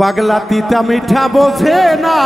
পাগলা তিতা মিঠা বোঝে না।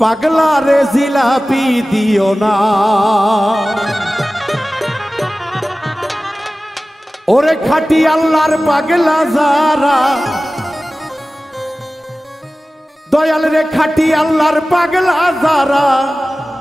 পাগলা রে জিলাপি দিও না। ওরে খাটি আল্লাহর পাগলা যারা, দয়াল রে খাটি আল্লাহর পাগলা যারা,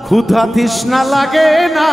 ক্ষুধা তৃষ্ণা লাগে না।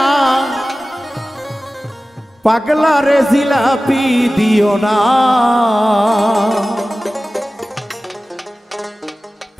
পাগলা রে জিলাপি দিও না।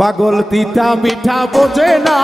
পাগল তিতা মিঠা বোঝে না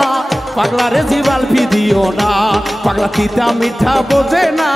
পাগলা রে জিলাপি দিও না। পাগলা তিতা মিঠা বোঝে না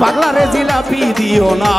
পাগলা রে জিলাপি দিও না।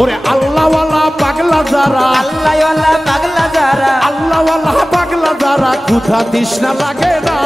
ওরে আল্লাহওয়ালা পাগলা যারা আল্লাহওয়ালা পাগলা যারা। আল্লাহওয়ালা পাগলা যারা ক্ষুধা তৃষ্ণা লাগে না।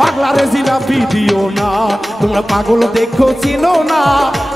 পাগলা রে জিলাপি দিও না। তোমরা পাগল দেখো চিনো না।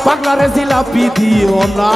পাগলারে জিলাপি দিও না।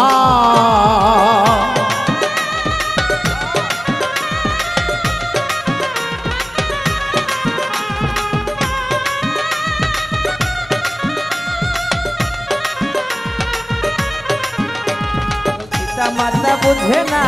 মাতা বুঝে না,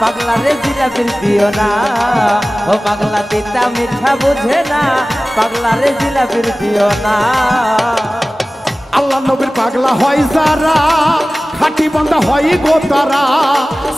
পাগলা রে জিলাপির দিও না। ও পাগলা পিতা মিঠা বুঝে না, পাগলা রে জিলাপির দিও না। আল্লাহ নবীর পাগলা হয় যারা, খাটি বান্ধা হয় গো তারা।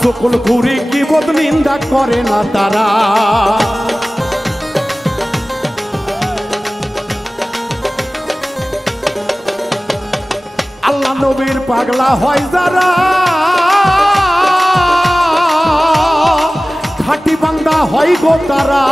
সকল ঘুরে কি বদ নিন্দা করে না তারা। আল্লাহ নবীর পাগলা হয় যারা বান্দা হয় গো তারা?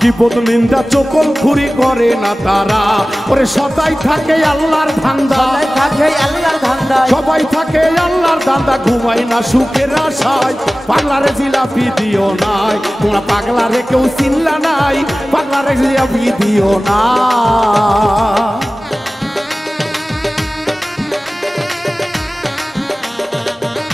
বিপদ নিন্দা চকল খুরি করে না তারা? ওরে সদাই থাকে আল্লাহর ধান্দা। থাকে আল্লাহর ধান্দা। সবাই থাকে আল্লাহর ধান্দা ঘুমাই না সুখের আশায়। পাগলারে জিলাপি দিও নাই তোমরা পাগলারে কেউ চিনলা নাই পাগলারে জিলাপি দিও না।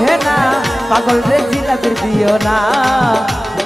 বুঝে না, পাগল রে জিলাপির দিও না।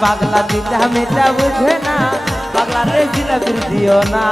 পাগলা পিতা মিঠা বুঝে না, পাগলা রে জিলাপির দিও না।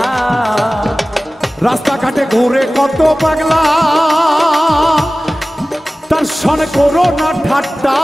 রাস্তাঘাটে ঘুরে কত পাগলা, তার সনে করো না ঠাট্টা।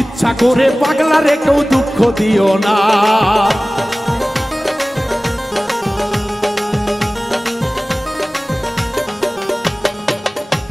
ইচ্ছা করে পাগলা রে কেউ দুঃখ দিও না।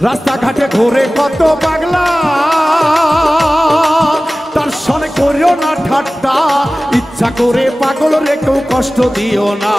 রাস্তাঘাটে ঘুরে কত পাগলা। তার সনে করিও না ঠাট্টা ইচ্ছা করে পাগল রে কেউ কষ্ট দিও না।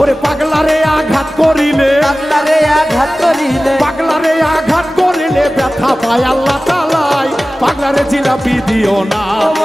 ওরে পাগলারে আঘাত করিলে পাগলা রে আঘাত করিলে। পাগলারে আঘাত করিলে ব্যথা পায় আল্লাহ তালাই। পাগলারে জিলাপি দিও না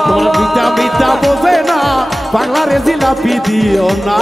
তোমার বিদ্যা বিদ্যা বোঝে না। পাগলারে জিলাপি দিও না।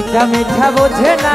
তিতা মিঠা বোঝে না,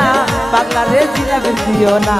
পাগলা রে জিলাপির দিও না।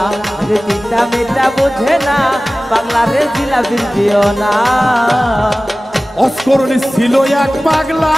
রে তিতা মিঠা বোঝে না, পাগলা রে জিলাপির দিও না। অস্করণী ছিল এক পাগলা।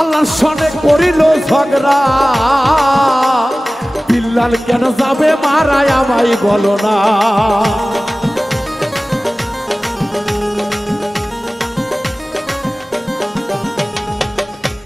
আল্লাহর সনে করিল ঝগড়া। বিল্লাল কেন যাবে মারায় আমায় বলো না।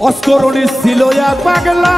অস্করণী ছিল এক পাগলা।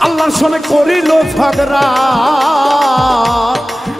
আল্লাহর সনে করিল ঝগড়া।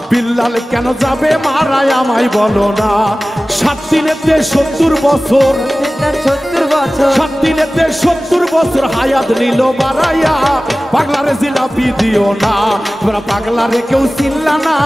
বিল্লাল কেন যাবে মারায় আমায় বলো না। সাত দিনেতে সত্তর বছর। বছর দিনেতে সত্তর বছর দিও না। তোমরা পাগলারে কেউ চিনলা না।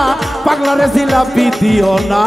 পাগলারে জিলাপি দিও না।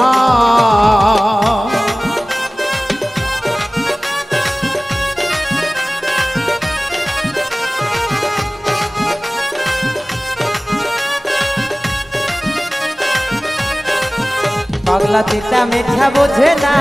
পাগলা তিতা মিঠা বোঝে না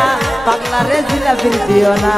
পাগলা রে জিলাপির দিও না।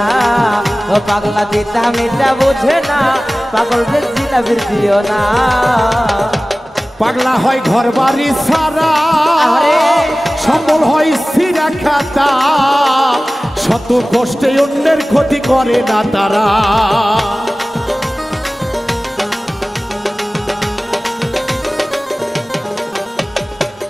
ও পাগলা তিতা মিঠা বোঝে না পাগল রে জিলাপির দিও না। পাগলা হয় ঘর বাড়ি সারা। সম্বল হয় সিরা খাতা। শত কষ্টে অন্যের ক্ষতি করে না তারা।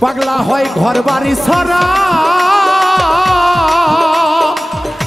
পাগলা হয় ঘর বাড়ি সারা।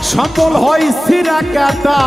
সম্বল হয় সিরা কাটা।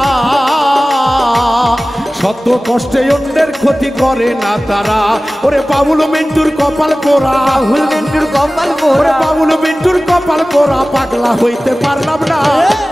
শত কষ্টে অন্যের ক্ষতি করে না তারা। ওরে বাবুল মিন্টুর কপাল পোড়া। রাহুল মিন্টুর কপাল পোড়া। বাবুল মিন্টুর কপাল পোড়া। পাগলা হইতে পারলাম না।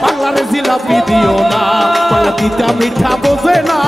পাগলারে জিলাপি দিও না। তিতা মিঠা বোঝে না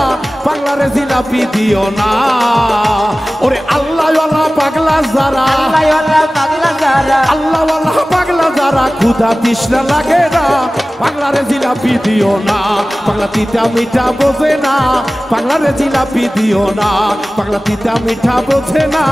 পাগলারে জিলাপি দিও না। ওরে আল্লাহ পাগলা যারা আল্লাহওয়ালা পাগলা যারা আল্লাহ আল্লাহ পাগলা যারা ক্ষুধা তৃষ্ণা লাগে না। পাগলারে জিলাপি দিও না। পাগলা তিতা মিঠা বোঝে না। পাগলারে জিলাপি দিও না। পাগলা তিতা মিঠা বোঝে না।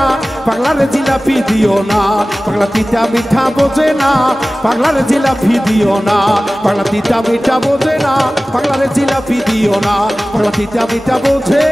পাগলারে জিলাপি দিও না। পাগলা তিতা মিঠা বোঝে না। পাগলারে জিলাপি দিও না। পাগলা তিতা মিঠা বোঝে না। পাগলারে জিলাপি দিও না। পাগলা তিতা মিঠা বোঝে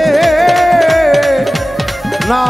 না।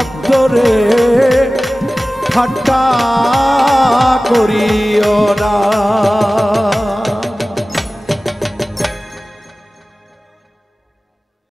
ভক্ত রে ঠাট্টা করিও না।